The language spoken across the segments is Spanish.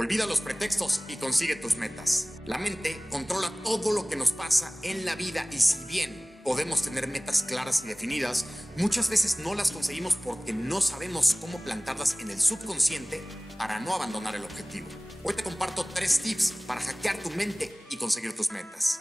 Olvida los pretextos y consigue tus metas. La mente controla todo lo que nos pasa en la vida y si bien podemos tener metas claras y definidas, muchas veces no las conseguimos porque no sabemos cómo plantarlas en el subconsciente para no abandonar el objetivo. Hoy te comparto tres tips para hackear tu mente y conseguir tus metas.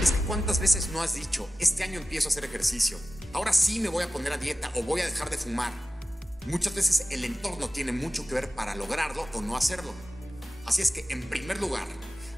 Es que cuántas veces no has dicho, este año empiezo a hacer ejercicio, ahora sí me voy a poner a dieta o voy a dejar de fumar. Muchas veces el entorno tiene mucho que ver para lograrlo o no hacerlo. Así es que, en primer lugar,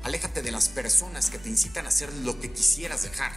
aléjate de las personas que te incitan a hacer lo que quisieras dejar.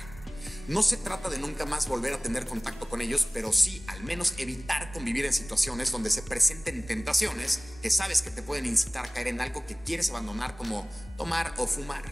No se trata de nunca más volver a tener contacto con ellos, pero sí al menos evitar convivir en situaciones donde se presenten tentaciones que sabes que te pueden incitar a caer en algo que quieres abandonar como tomar o fumar.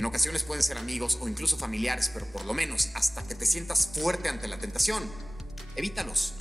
En ocasiones pueden ser amigos o incluso familiares, pero por lo menos hasta que te sientas fuerte ante la tentación, evítalos.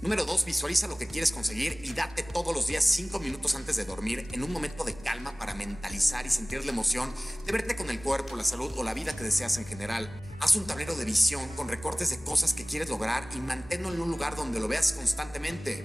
Número 2. Visualiza lo que quieres conseguir y date todos los días 5 minutos antes de dormir en un momento de calma para mentalizar y sentir la emoción de verte con el cuerpo, la salud o la vida que deseas en general. Haz un tablero de visión con recortes de cosas que quieres lograr y manténlo en un lugar donde lo veas constantemente.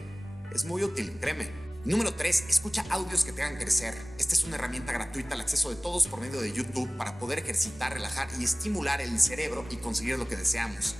Es muy útil, créeme. Número 3. Escucha audios que te hagan crecer. Esta es una herramienta gratuita al acceso de todos por medio de YouTube para poder ejercitar, relajar y estimular el cerebro y conseguir lo que deseamos.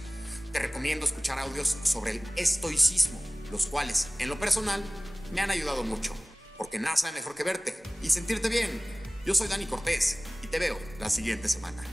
Te recomiendo escuchar audios sobre el estoicismo, los cuales, en lo personal, me han ayudado mucho, porque nada sabe mejor que verte y sentirte bien. Yo soy Dani Cortés y te veo la siguiente semana.